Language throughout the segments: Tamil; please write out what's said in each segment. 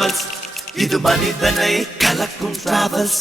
டிராவல்ஸ் இது மனிதனை கலக்கும் டிராவல்ஸ்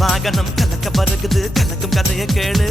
வாகனம் கலக்க வருகுது கலக்கும் கதைய கேளு.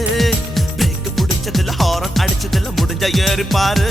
பிரேக்கு புடிச்சதுல ஹாரன் அடிச்சதுல முடிஞ்ச ஏறி பாரு.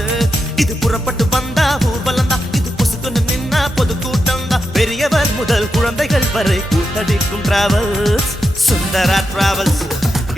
இது புறப்பட்டு வந்தா ஊர்வலம் தான் இது புசுக்குன்னு நின்னா பொது கூட்டம் தான். பெரியவர் முதல் குழந்தைகள் வரை கூட்டடிக்கும் டிராவல்ஸ் சுந்தரா டிராவல்ஸ்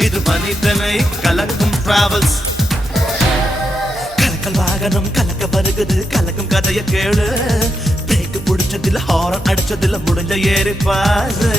இது மனிதனை கலக்கும் டிராவல்ஸ் கலக்கல் வாகனம் கலக்க வருகுது கலக்கும் கதைய கேளு. பிரேக்கு புடிச்சதுல ஹாரன் அடிச்சதுல முடிஞ்ச ஏறி பாரு.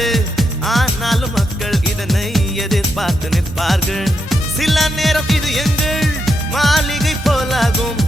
சேராது ஆனாலும் மக்கள் இதனை எதிர்பார்த்து நிற்பார்கள். சில நேரம் இது எங்கள் மாளிகை போலாகும்.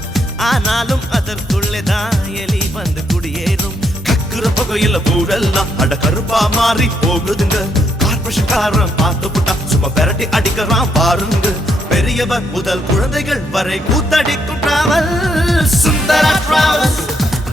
ஆனாலும் அதற்குள்ளே தான் எலி வந்து குடியேறும். கக்குற புகையில ஊழல்லாம் அட கருப்பா மாறி போகுதுங்க. கார்பரேஷன் காரன் பார்த்து புட்டா சும்மா பெரட்டி அடிக்கிறான் பாருங்க. பெரியவர் முதல் குழந்தைகள் வரை கூத்தடிக்கும் டிராவல் சுந்தரா டிராவல்ஸ்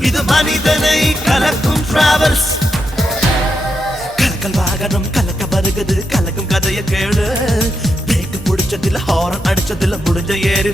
இது மனிதனை கலக்கும் டிராவல்ஸ் ஹாரன் முடிஞ்ச ஏறி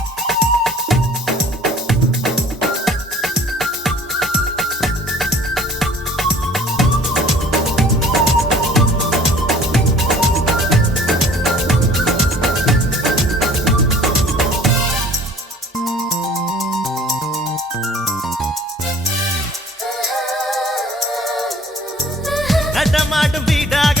பாடும் வீடாக.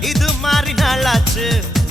இது மாறி நாளாச்சு.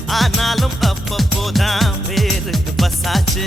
ஆனாலும் அப்பப்போதான் பேருக்கு பசாச்சு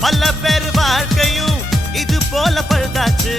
பல பேர் வாழ்க்கையும் இது போல பழுதாச்சு.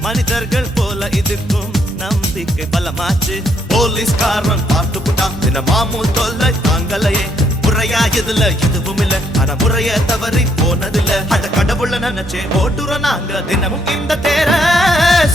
மனிதர்கள் போல இதுக்கும் நம்பிக்கை பலமாச்சு. போலீஸ்காரன் பார்த்து போட்டான் தின மாமூல் தொல்லை தாங்கலையே. முறையா இதுல எதுவும் இல்ல. ஆனா முறைய தவறி போனதில்ல. அட கடவுள நினைச்சே ஓட்டுற நாங்க தினமும் இந்த தேர.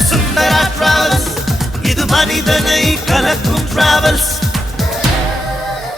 சுந்தரா டிராவல்ஸ் இது மனிதனை கலக்கும் டிராவல்ஸ்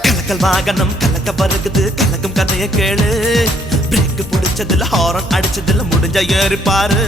கலக்கல் வாகனம் கலக்க வருகுது கலக்கும் கதைய கேளு. பிரேக் பிடிச்சதுல ஹாரன் அடிச்சதுல முடிஞ்ச ஏறி பாரு.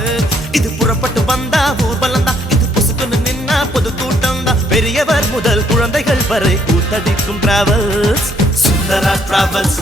இது புறப்பட்டு வந்தா ஊர்வலம் தான் இது புசுக்குன்னு நின்னா பொது கூட்டம் தான். பெரியவர் முதல் குழந்தைகள் வரை கூத்தடிக்கும் டிராவல்ஸ் சுந்தரா டிராவல்ஸ்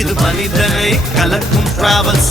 இது மனிதனை கலக்கும் டிராவல்ஸ்